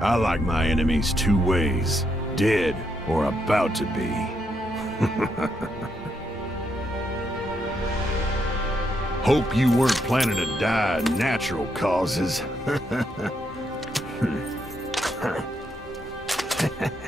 I like my enemies two ways. Dead or about to be. Hope you weren't planning to die of natural causes.